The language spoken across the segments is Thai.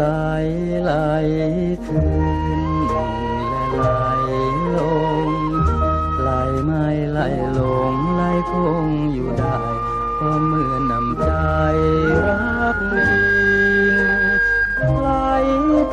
สไหลขึ้นและไหลลงไหลไม่ไหลลงไหลคงอยู่ได้ก็เมื่อนำใจรักนิ่งไหล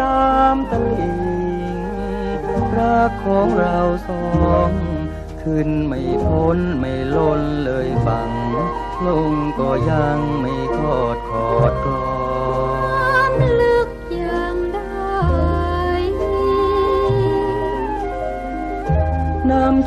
ตามตลิ่งรักของเราสองขึ้นไม่พ้นไม่ล้นเลยฝัง ลงก็ยังไม่ทอดขอดกอ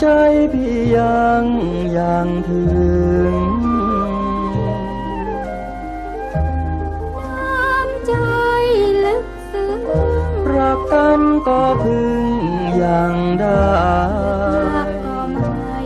ใจพี่ยังยังถึงน้ำใจลึกซึ้งรักกันก็พึงยังได้รักก็ไม่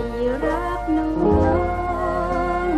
รักน้อง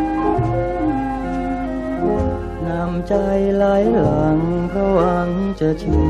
น้ำใจไหลหลังเพราะหวังจะชื่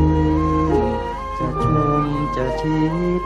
น จะชมจะชิด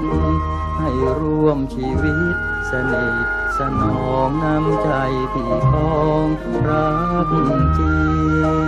ให้ร่วมชีวิตสนิทสนองน้ำใจพี่ของรักจริง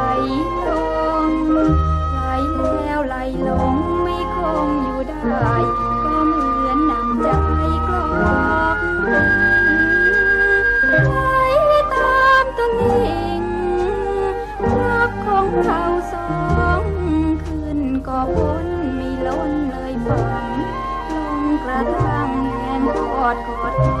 อดกอดคอ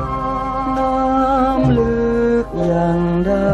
น้ำลึกยังได้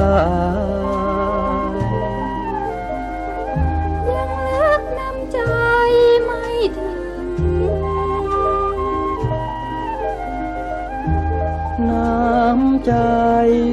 ยังลึกน้ำใจไม่ถึง น้ำใจ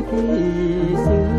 พี่ซึ้ง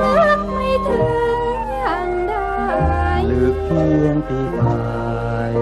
ลึกไม่ถึงอยังได้ลึกเพียงปีกาย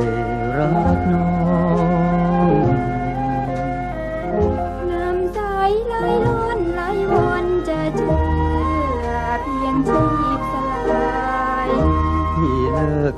รักน้อง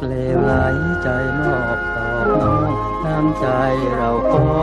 เลิกเลวไหลใจมอบตอบน้องน้ำใจเราคอ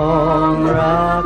งรัก